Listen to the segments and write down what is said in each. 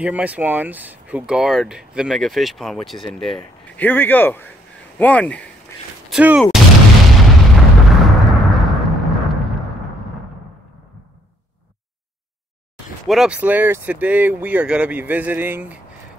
Here are my swans who guard the mega fish pond, which is in there. Here we go. One, two. What up, Slayers? Today we are gonna be visiting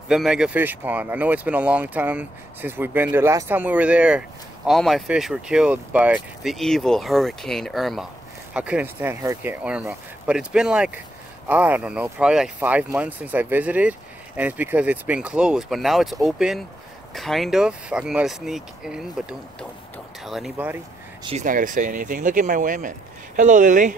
the mega fish pond. I know it's been a long time since we've been there. Last time we were there, all my fish were killed by the evil Hurricane Irma. I couldn't stand Hurricane Irma. But it's been like, I don't know, probably like five months since I visited. And it's because it's been closed. But now it's open, kind of. I'm gonna sneak in, but don't, don't, don't tell anybody. She's not gonna say anything. Look at my women. Hello, Lily.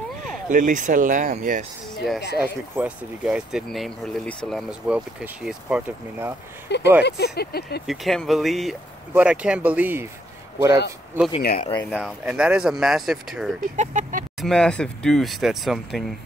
Lily Salam, yes, Hello, yes. As requested, you guys did name her Lily Salam as well because she is part of me now. But you can't believe, but I can't believe what I'm looking at right now, and that is a massive turd. it's massive deuce that something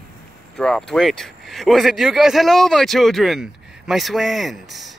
dropped. Wait, was it you guys? Hello, my children, my swans,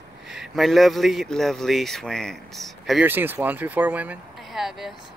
my lovely, lovely swans. Have you ever seen swans before, women? I have, yes.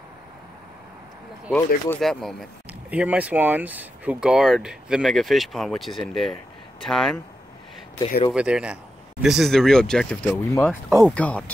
Well, there goes that moment. Here are my swans who guard the mega fish pond, which is in there. Time to head over there now. This is the real objective, though. We must, oh God,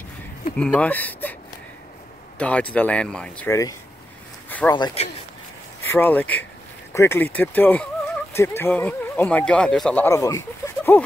must dodge the landmines. Ready? Frolic, frolic, quickly tiptoe, tiptoe. Oh my God, there's a lot of them. Whew.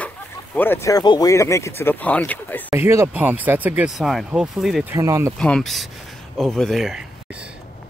What a terrible way to make it to the pond, guys. I hear the pumps. That's a good sign. Hopefully, they turn on the pumps over there.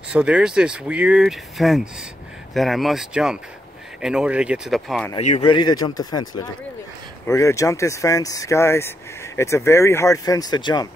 So there's this weird fence that I must jump in order to get to the pond. Are you ready to jump the fence, Livy? Really. We're gonna jump this fence, guys. It's a very hard fence to jump.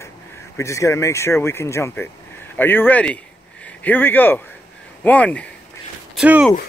We just gotta make sure we can jump it. Are you ready? Here we go. One, two,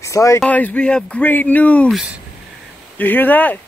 slide. Guys, we have great news. You hear that?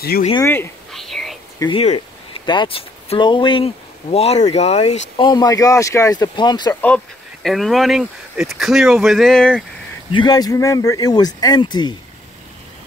Do you hear it? I hear it. You hear it? That's flowing water, guys. Oh my gosh, guys, the pumps are up and running. It's clear over there. You guys remember it was empty.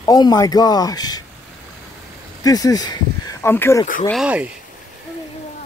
Oh my gosh. This is, I'm gonna cry.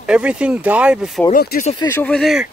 Everything died before. Look, there's a fish over there.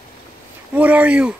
What are you?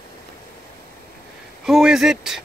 Who is it?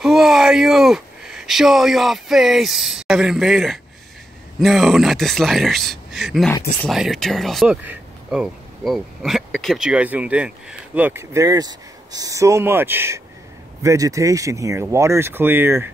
Who are you? Show your face. I have an invader. No, not the sliders. Not the slider turtles. Look. Oh, whoa. I kept you guys zoomed in. Look, there's so much vegetation here. The water is clear.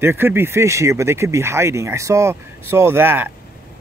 There could be fish here, but they could be hiding. I saw saw that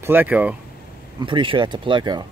pleco. I'm pretty sure that's a pleco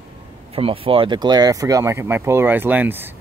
from afar. The glare, I forgot my my polarized lens.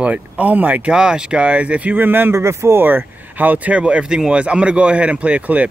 But oh my gosh, guys, if you remember before how terrible everything was, I'm gonna go ahead and play a clip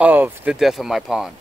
of the death of my pond.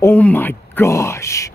Oh my gosh.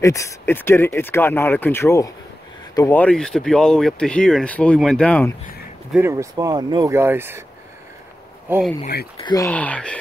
It's it's getting it's gotten out of control. The water used to be all the way up to here and it slowly went down. It didn't respond. No, guys. Oh my gosh.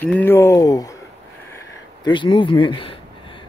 No. There's movement.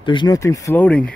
There's nothing floating.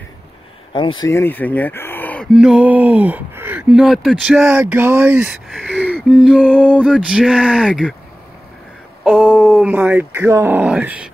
I don't see anything yet. No! Not the jag, guys! No, the jag! Oh my gosh!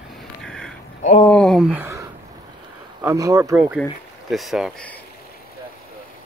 Um, I'm heartbroken. This sucks.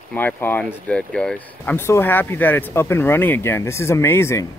My pond's dead, guys. I'm so happy that it's up and running again. This is amazing.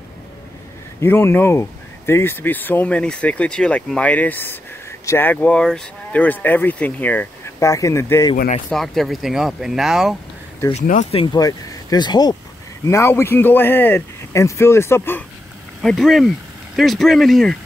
You don't know. There used to be so many cichlids here, like Midas, jaguars. There was everything here back in the day when I stocked everything up. And now, there's nothing, but there's hope. Now we can go ahead and fill this up. My brim! There's brim in here.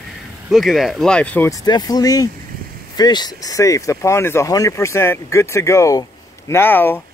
Look at that, life. So it's definitely fish safe. The pond is 100% good to go. Now,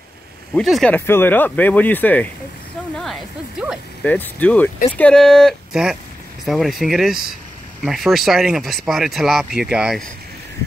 we just gotta fill it up, babe. What do you say? It's so nice. Let's do it. Let's do it. Let's get it. That is that what I think it is? My first sighting of a spotted tilapia, guys.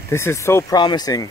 This is so promising.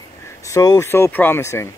So, so promising.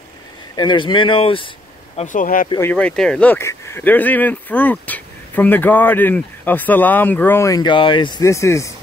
And there's minnows. I'm so happy. Oh, you're right there. Look, there's even fruit from the garden of salam growing, guys. This is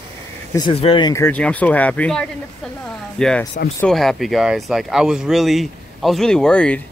this is very encouraging. I'm so happy. Garden of Salam. Yes, I'm so happy, guys. Like I was really, I was really worried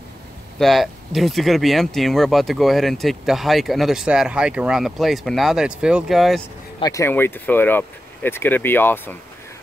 that it was gonna be empty, and we're about to go ahead and take the hike, another sad hike around the place. But now that it's filled, guys, I can't wait to fill it up. It's gonna be awesome.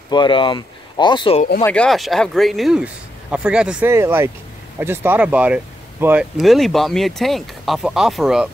But um, also, oh my gosh, I have great news. I forgot to say it. Like I just thought about it. But Lily bought me a tank off of OfferUp,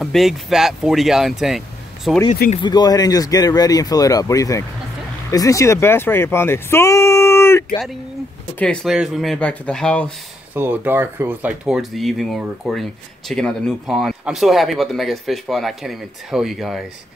a big fat 40 gallon tank. So what do you think if we go ahead and just get it ready and fill it up? What do you think? Let's do it. Isn't she the best? Right here, pound it. So got him. Okay, Slayers, we made it back to the house. It's a little dark. It was like towards the evening when we were recording, checking out the new pond. I'm so happy about the Mega Fish Pond. I can't even tell you guys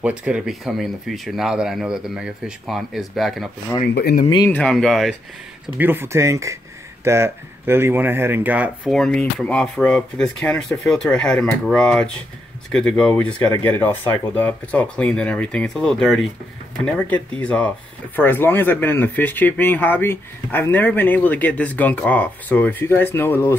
what's gonna be coming in the future now that I know that the Mega Fish Pond is back and up and running. But in the meantime, guys, it's a beautiful tank that Lily went ahead and got for me from OfferUp. For this canister filter I had in my garage. It's good to go. We just got to get it all cycled up. It's all cleaned and everything. It's a little dirty. Can never get these off. For as long as I've been in the fish keeping hobby, I've never been able to get this gunk off. So if you guys know a little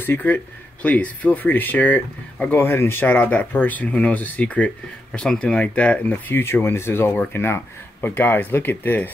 secret, please feel free to share it. I'll go ahead and shout out that person who knows a secret or something like that in the future when this is all working out. But guys, look at this.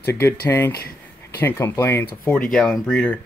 It's a good tank. I can't complain. It's a 40 gallon breeder.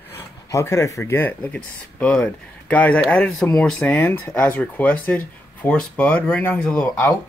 How could I forget? Look at Spud. Guys, I added some more sand as requested for Spud. Right now he's a little out.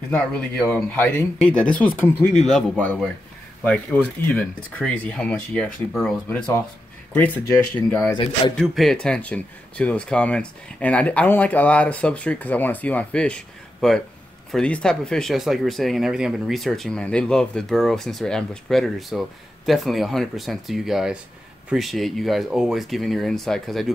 He's not really um, hiding. Hate that. This was completely level, by the way. Like, it was even. It's crazy how much he actually burrows, but it's awesome. Great suggestion, guys. I, I do pay attention to those comments. And I, I don't like a lot of substrate because I want to see my fish. But for these type of fish, just like you were saying and everything I've been researching, man, they love the burrow since they're ambush predators. So definitely 100% to you guys appreciate you guys always giving your insight because I do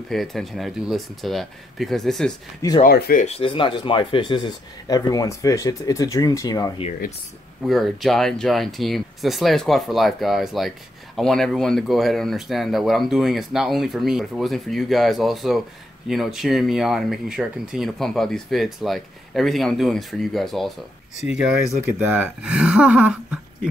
pay attention. I do listen to that because this is these are our fish. This is not just my fish. This is everyone's fish. It's it's a dream team out here. It's we are a giant giant team. It's the Slayer Squad for life, guys. Like I want everyone to go ahead and understand that what I'm doing is not only for me, but if it wasn't for you guys, also you know cheering me on and making sure I continue to pump out these fits. Like everything I'm doing is for you guys also. See guys, look at that. he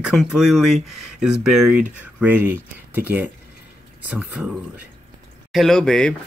completely is buried, ready to get some food. Hello, babe.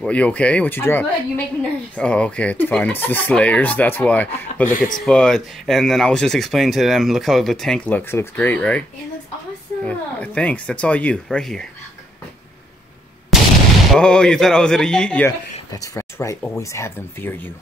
Well, you okay? What you I'm drop? good. You make me nervous. Oh, okay, it's fine. It's the Slayers, that's why. But look at Spud. And then I was just explaining to them, look how the tank looks. It looks great, right? It looks awesome. Uh, thanks. That's all you, right here. Oh, you thought I was gonna eat? Yeah. That's right. That's right. Always have them fear you.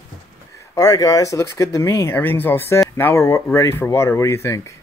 All right, guys. It looks good to me. Everything's all set. Now we're w- ready for water. What do you think?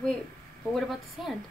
Wait, but what about the sand?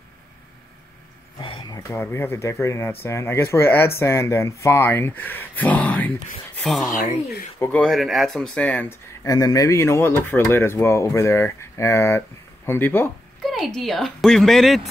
Oh my god, we have to decorate in that sand. I guess we're gonna add sand then. Fine. Fine. Fine. Sorry. We'll go ahead and add some sand. And then maybe, you know what, look for a lid as well over there at Home Depot. Good idea. We've made it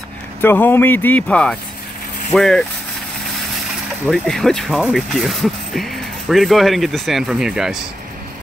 to Homey Depot. Where what you- what's wrong with you? We're gonna go ahead and get the sand from here, guys.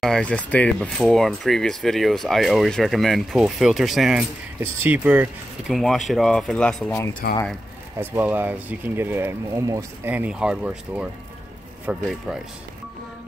As I stated before in previous videos, I always recommend pool filter sand. It's cheaper, you can wash it off, it lasts a long time, as well as you can get it at almost any hardware store for a great price.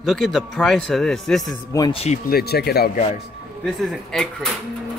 Look at the price of this. This is one cheap lid. Check it out, guys. This is an egg crate.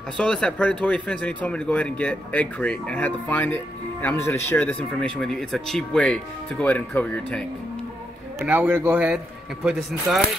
I saw this at Predatory Fins and he told me to go ahead and get egg crate and I had to find it and I'm just gonna share this information with you. It's a cheap way to go ahead and cover your tank. But now we're gonna go ahead and put this inside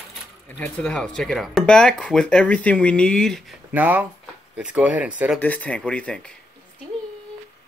and head to the house. Check it out. We're back with everything we need. Now, let's go ahead and set up this tank. What do you think? Let's do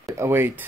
it. Oh wait.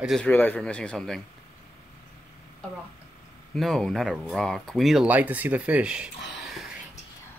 I just realized we're missing something. A rock. No, not a rock. We need a light to see the fish.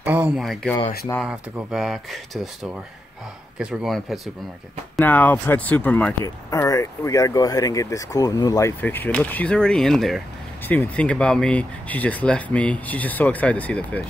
Oh my gosh, now I have to go back to the store. Guess we're going to Pet Supermarket. Now, Pet Supermarket. Alright, we gotta go ahead and get this cool new light fixture. Look, she's already in there. She didn't even think about me. She just left me. She's just so excited to see the fish.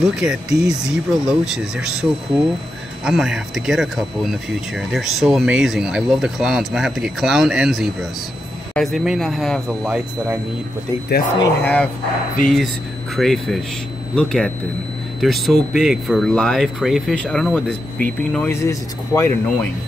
Look at these zebra loaches. They're so cool. I might have to get a couple in the future. They're so amazing. I love the clowns. I might have to get clown and zebras. Guys, they may not have the lights that I need, but they definitely have these crayfish. Look at them. They're so big for live crayfish. I don't know what this beeping noise is. It's quite annoying.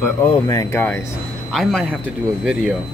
But oh man, guys, I might have to do a video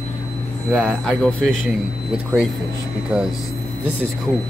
that I go fishing with crayfish because this is cool.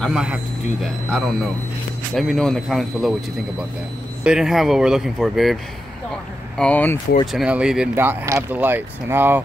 I might have to do that. I don't know. Let me know in the comments below what you think about that. They didn't have what we're looking for, babe. Darn. Unfortunately, they did not have the light. So now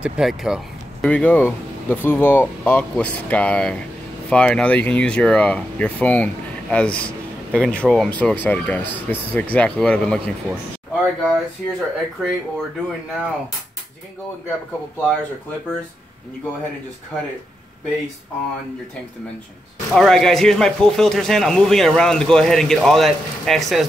to Petco. Here we go. The Fluval Aqua Sky. Fire. Now that you can use your uh, your phone as the control. I'm so excited, guys. This is exactly what I've been looking for. All right, guys. Here's our egg crate. What we're doing now is you can go and grab a couple pliers or clippers, and you go ahead and just cut it based on your tank dimensions. All right, guys. Here's my pool filter sand. I'm moving it around to go ahead and get all that excess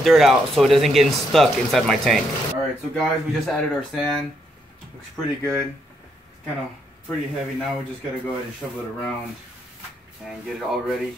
dirt out so it doesn't get stuck inside my tank. All right, so guys, we just added our sand. Looks pretty good. It's kind of pretty heavy. Now we just gotta go ahead and shovel it around and get it all ready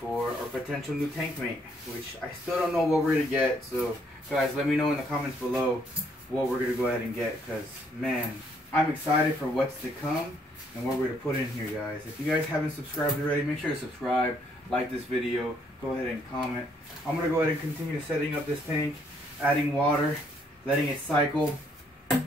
for our potential new tank mate, which I still don't know what we're gonna get. So, guys, let me know in the comments below what we're gonna go ahead and get. Cause man, I'm excited for what's to come and what we're gonna put in here, guys. If you guys haven't subscribed already, make sure to subscribe, like this video, go ahead and comment. I'm gonna go ahead and continue setting up this tank, adding water, letting it cycle,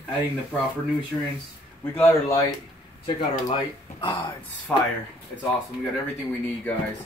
adding the proper nutrients. We got our light. Check out our light. Ah, it's fire. It's awesome. We got everything we need, guys.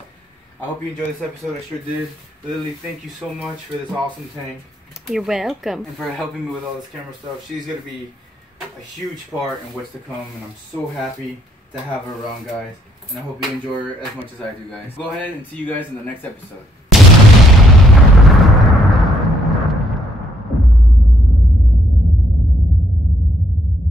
I hope you enjoyed this episode. I sure did. Lily, thank you so much for this awesome tank You're welcome. and for helping me with all this camera stuff. She's gonna be a huge part in what's to come, and I'm so happy to have her around, guys. And I hope you enjoy her as much as I do, guys. Go ahead and see you guys in the next episode.